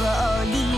を降り